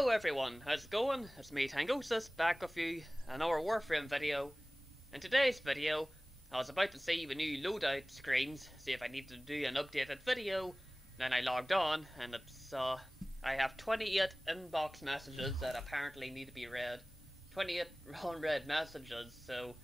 Hello everyone, how's it going? It's me Tangociss back with you, another Warframe video. In today's video, I was about to see the new loadout screens, see if I needed to do an updated video. Then I logged on and it's uh, I have 28 inbox messages that apparently need to be read. 28 unread messages, so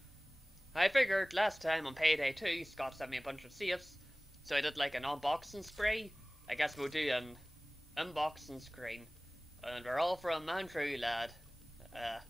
I figured last time on Payday 2, Scott sent me a bunch of safes, so I did like an unboxing spree. I guess we'll do an unboxing screen. And we're all from Andrew, lad. Uh,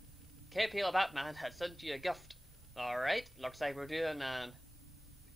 KPL Batman has sent you a gift. Alright, looks like we're doing an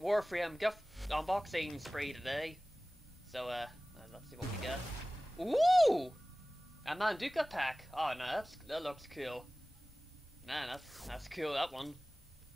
Warframe gift unboxing spree today. So, uh, let's see what we get. Ooh! A Manduka pack. Oh, no, that's, that looks cool. Man, that's, that's cool, that one.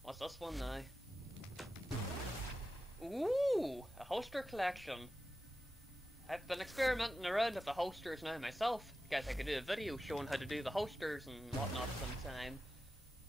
What's this one now? Ooh! A holster collection. I've been experimenting around with the holsters now myself. Guess I could do a video showing how to do the holsters and whatnot sometime.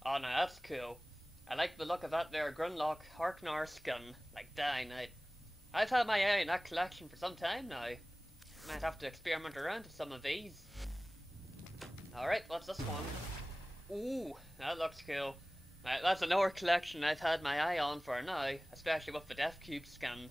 Oh now that's cool. I like the look of that there Grunlock Harknar skin. Like, dang, I, I've had my eye on that collection for some time now. Might have to experiment around with some of these. Alright, what's this one? Ooh, that looks cool. Right, that's another collection I've had my eye on for now, especially with the Death Cube skin.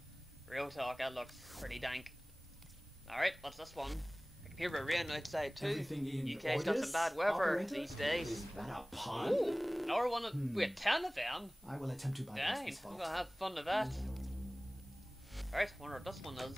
Real talk, that looks pretty dank. Alright, what's this one? I can hear the rain outside too. Everything in UK's got some bad weather these days. Is that a pun? Ooh, another one of, Hmm. we had ten of them. I will attempt to bypass Dang, this I'm gonna have fun with that. Alright, wonder what this one is.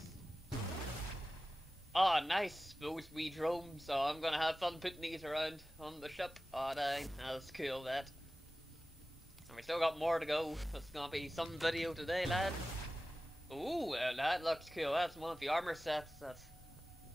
Oh, nice, those wee drones. So I'm gonna have fun putting these around on the ship. Oh, dang, that's cool, that. And we still got more to go. It's gonna be some video today, lads. Ooh, uh, that looks cool. That's one of the armor sets that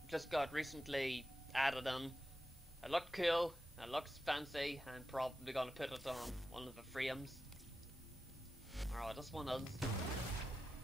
just got recently added in. It looked cool, it looks fancy, and probably gonna put it on one of the frames. Alright, this one is.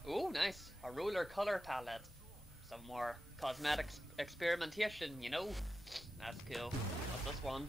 Ooh, nice. A roller color palette. Some more cosmetic experimentation, you know? That's cool. What's this one?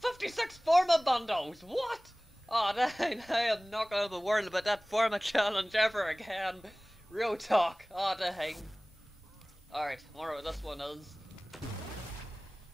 56 Forma bundles! What? Oh, I am not to be worried about that Forma challenge ever again. Real talk. Oh, dang. Alright, wonder what this one is.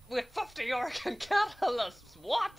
With 50 Orokin Catalysts! What?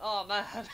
Oh, man.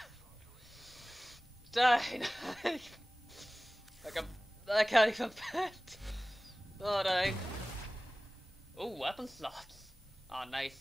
Dang. I can, I can't even bet. Oh, dang. Oh, weapon slots. Oh, nice.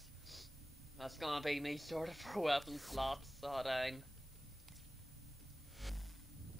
That's gonna be me sorted for weapon slots. Oh, dang.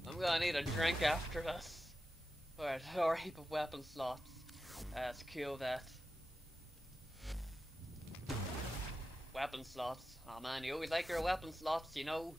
I'm gonna need a drink after this. Alright, heap of weapon slots. Let's kill that. Weapon slots. Oh man, you always like your weapon slots, you know.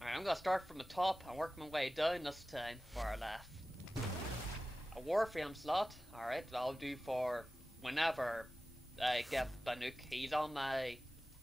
Alright, I'm gonna start from the top and work my way down this time for a laugh. A Warframe slot, alright, I'll do for whenever I get Baruuk. He's on my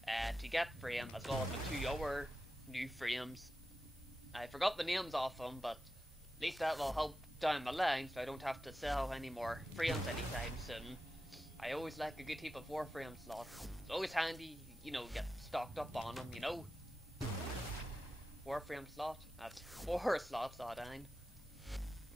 uh, to get frame as well as the two other new frames. I forgot the names off them, but at least that will help down the line so I don't have to sell any more frames anytime soon. I always like a good heap of Warframe slots. It's always handy, you know, get stocked up on them, you know? Warframe slot? That's four slots, oh.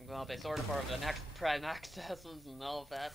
I'm gonna be sorted for the next prime accesses and all that.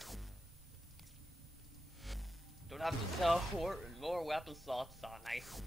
Don't have to sell more, weapon slots, oh nice.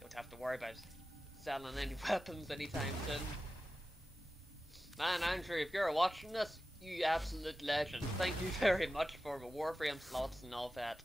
Don't have to worry about selling any weapons anytime soon. Man, Andrew, if you're watching this, you absolute legend. Thank you very much for the Warframe slots and all that.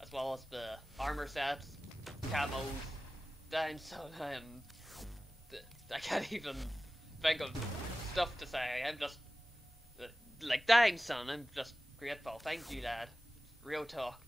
As well as the armor sets, camos. Damn, son, I am... I can't even think of stuff to say. I'm just... uh, Like, dang, son, I'm just grateful. Thank you, lad. Real talk.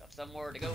Got somewhere to go.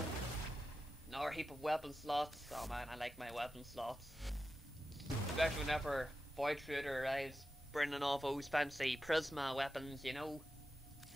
Another heap of weapon slots. Oh man, I like my weapon slots. Especially whenever Void Trader arrives, bringing all those fancy Prisma weapons, you know?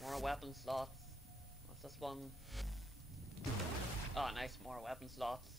More weapon slots. What's this one? Oh, nice, more weapon slots.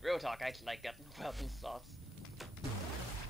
Real talk, I like getting weapon slots.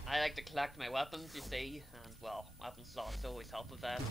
I like to collect my weapons, you see, and well, weapon slots always help with that.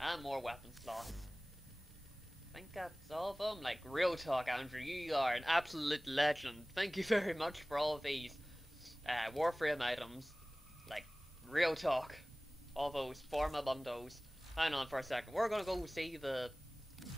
And more weapon slots. I think that's all of them. Like, real talk, Andrew, you are an absolute legend. Thank you very much for all of these uh, Warframe items. Like, real talk. All those Forma bundles. Hang on for a second. We're gonna go see the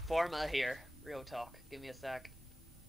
Forma here. real talk. Give me a sec.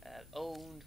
Uh, owned.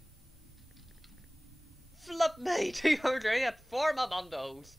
Flip me 200 at Forma Mondos.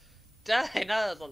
Dang, that is a.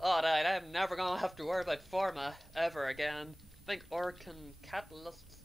Oh, dang, I'm never gonna have to worry about Forma ever again. I think Orokin Catalysts.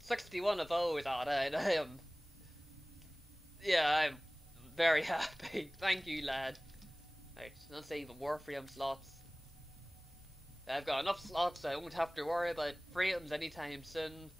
61 of those. Oh, dang, I am. Yeah, I'm very happy. Thank you, lad. Right, let's save Warframe slots. I've got enough slots, I won't have to worry about frames anytime soon.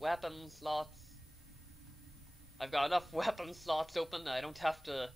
Weapon slots. I've got enough weapon slots open, I don't have to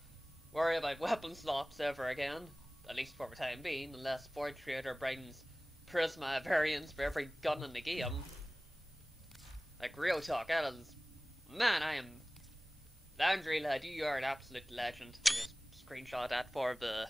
worry about weapon slots ever again. At least for the time being, unless Forge Trader brings Prisma variants for every gun in the game. Like, real talk, that is... Man, I am... Landry, lad, you are an absolute legend. Screenshot that for the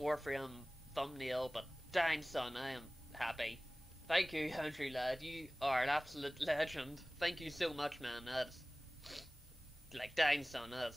Warframe thumbnail, but dang son, I am happy. Thank you, Andrew lad, you are an absolute legend. Thank you so much, man, that's... Like, dang son, that's...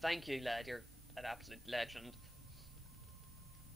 Thank you, lad, you're an absolute legend.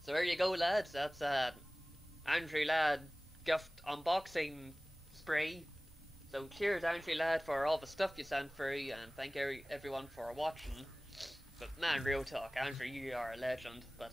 So there you go, lads, that's, uh, Andrew lad gift unboxing spree. So cheers, Andrew lad, for all the stuff you sent through, and thank every, everyone for watching. But man, real talk, Andrew, you are a legend. But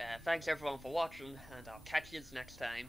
uh, thanks everyone for watching, and I'll catch you next time.